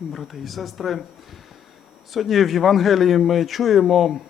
брати і сестри. Сьогодні в Євангелії ми чуємо,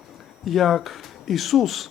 як Ісус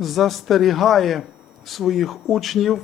застерігає своїх учнів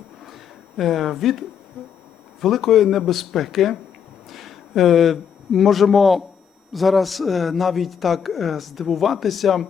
е, від великої небезпеки. Е, Можемо зараз е, навіть так здивуватися,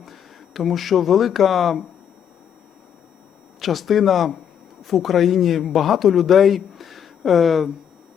тому що велика частина в Україні багато людей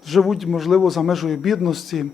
живуть, можливо, за межею бідності.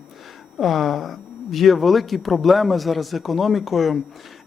Є великі проблеми зараз з економікою.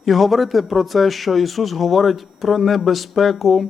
І говорити про це, що Ісус говорить про небезпеку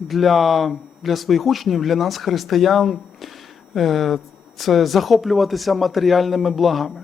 для, для своїх учнів, для нас, християн, е, це захоплюватися матеріальними благами.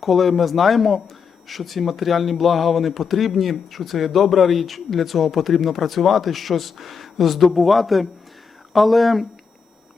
Коли ми знаємо, що ці матеріальні блага вони потрібні, що це є добра річ, для цього потрібно працювати, щось здобувати. Але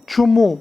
чому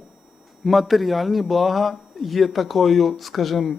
матеріальні блага є такою, скажімо,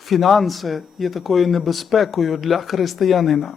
фінанси є такою небезпекою для християнина?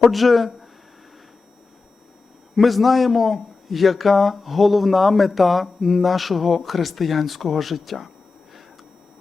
Отже, ми знаємо, яка головна мета нашого християнського життя.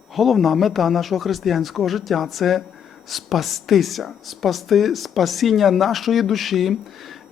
Головна мета нашого християнського життя це спастися, спасти спасіння нашої душі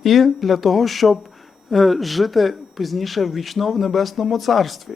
і для того, щоб е, жити пізніше вічно в небесному царстві.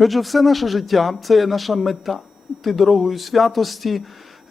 І отже, все наше життя це є наша мета йти дорогою святості,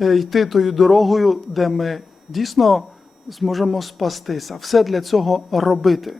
е, йти тою дорогою, де ми дійсно зможемо спастися. Все для цього робити.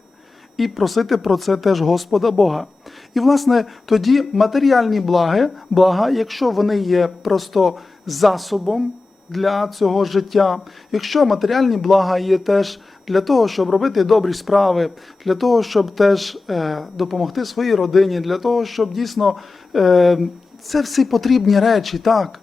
І просити про це теж Господа Бога. І, власне, тоді матеріальні благи, блага, якщо вони є просто засобом для цього життя, якщо матеріальні блага є теж для того, щоб робити добрі справи, для того, щоб теж е, допомогти своїй родині, для того, щоб дійсно е, це всі потрібні речі, так.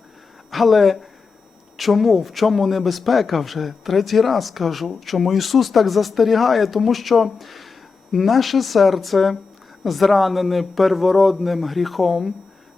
Але чому? В чому небезпека вже? Третій раз кажу, чому Ісус так застерігає, тому що наше серце, зранене первородним гріхом,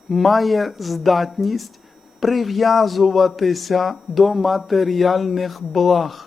має здатність прив'язуватися до матеріальних благ.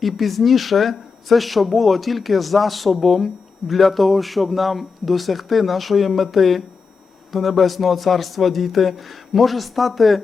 І пізніше це, що було тільки засобом для того, щоб нам досягти нашої мети до Небесного Царства дійти, може стати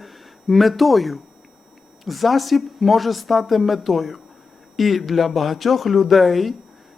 метою. Засіб може стати метою. І для багатьох людей,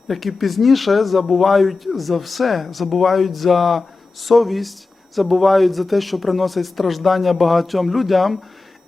які пізніше забувають за все, забувають за совість, забувають за те, що приносить страждання багатьом людям,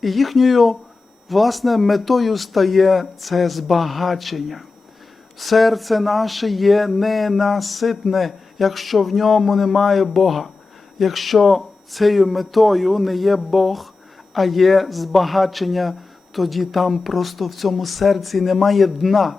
і їхньою власне метою стає це збагачення. Серце наше є ненаситне, якщо в ньому немає Бога, якщо цією метою не є Бог, а є збагачення, тоді там просто в цьому серці немає дна.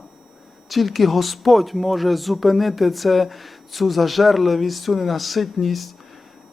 Тільки Господь може зупинити це, цю зажерливість, цю ненаситність.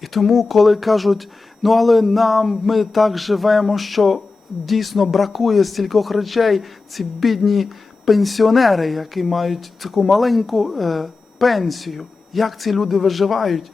І тому, коли кажуть, ну але нам ми так живемо, що дійсно бракує стількох речей, ці бідні пенсіонери, які мають таку маленьку е, пенсію, як ці люди виживають?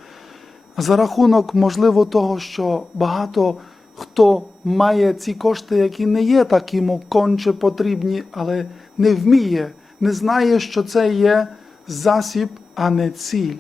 За рахунок, можливо, того, що багато хто має ці кошти, які не є так йому конче потрібні, але не вміє, не знає, що це є засіб, а не ціль.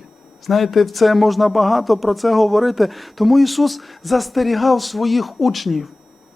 Знаєте, це можна багато про це говорити. Тому Ісус застерігав своїх учнів.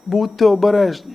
Будьте обережні.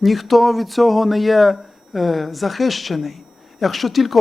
Ніхто від цього не є е, захищений. Якщо тільки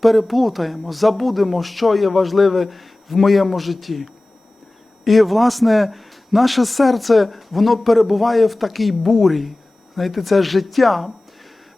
переплутаємо, забудемо, що є важливе в моєму житті. І, власне, наше серце, воно перебуває в такій бурі. Знаєте, це життя,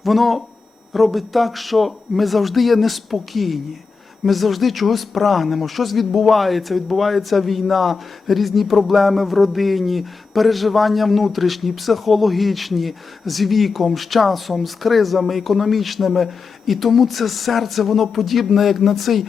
воно робить так, що ми завжди є неспокійні. Ми завжди чогось прагнемо, щось відбувається, відбувається війна, різні проблеми в родині, переживання внутрішні, психологічні, з віком, з часом, з кризами економічними. І тому це серце, воно подібне, як на цей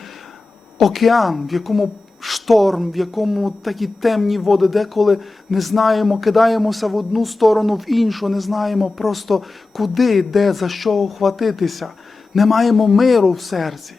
океан, в якому шторм, в якому такі темні води, деколи не знаємо, кидаємося в одну сторону, в іншу, не знаємо просто куди, де, за що ухватитися. Не маємо миру в серці.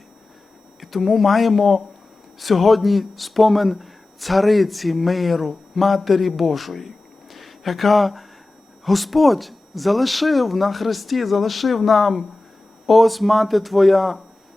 Тому маємо сьогодні спомин цариці миру, Матері Божої, яка Господь залишив на Христі, залишив нам ось мати Твоя,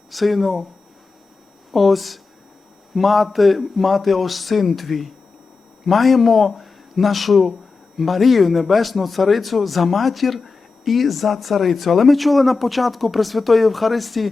сину, ось мати, мати ось син твій. Маємо нашу Марію, Небесну Царицю, за матір і за царицю. Але ми чули на початку Пресвятої Євхаристії,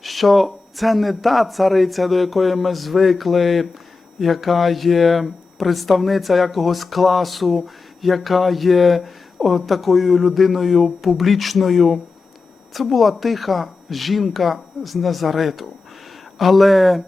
що це не та цариця, до якої ми звикли, яка є представниця якогось класу, яка є такою людиною публічною. Це була тиха жінка з Назарету. Але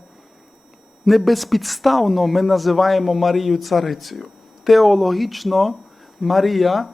не безпідставно ми називаємо Марію царицею. Теологічно Марія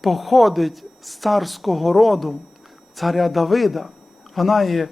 походить з царського роду, царя Давида. Вона є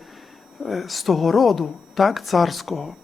з того роду, так, царського.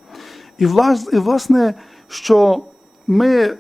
І власне, що ми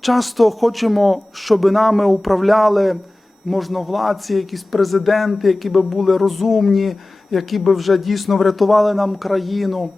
часто хочемо, щоб нами управляли можновладці, якісь президенти, які би були розумні, які би вже дійсно врятували нам країну.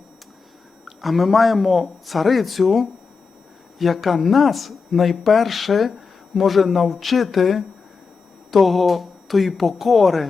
А ми маємо царицю, яка нас найперше може навчити того, тої покори,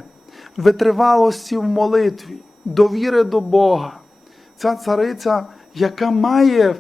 витривалості в молитві, довіри до Бога. Ця цариця, яка має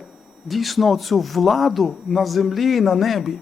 дійсно цю владу на землі і на небі.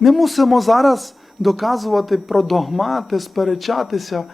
Не мусимо зараз доказувати про догмати, сперечатися.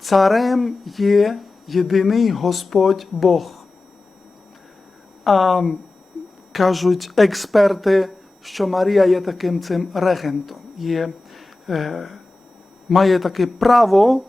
Царем є єдиний Господь Бог. А кажуть експерти, що Марія є таким цим регентом, є, е, має таке право,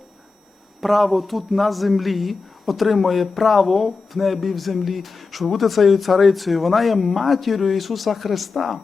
право тут на землі, отримує право в небі, в землі, щоб бути цією царицею. Вона є матір'ю Ісуса Христа,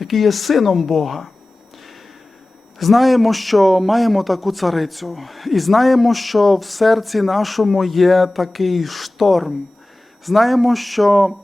який є сином Бога. Знаємо, що маємо таку царицю, і знаємо, що в серці нашому є такий шторм. Знаємо, що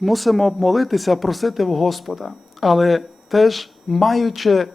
мусимо молитися, просити в Господа, але теж маючи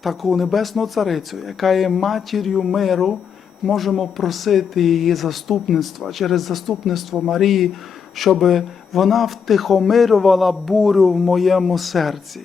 таку небесну царицю, яка є матір'ю миру, можемо просити її заступництва через заступництво Марії, щоб вона втихомирювала бурю в моєму серці,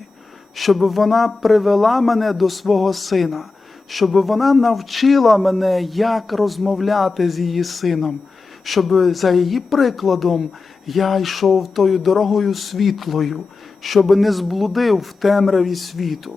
щоб вона привела мене до свого сина, щоб вона навчила мене, як розмовляти з її сином, щоб за її прикладом я йшов тою дорогою світлою, щоб не зблудив в темряві світу.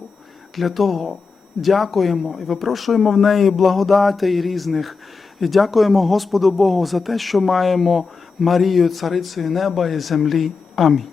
Для того дякуємо і випрошуємо в неї благодати і різних. І дякуємо Господу Богу за те, що маємо Марію, царицею неба і землі. Амінь.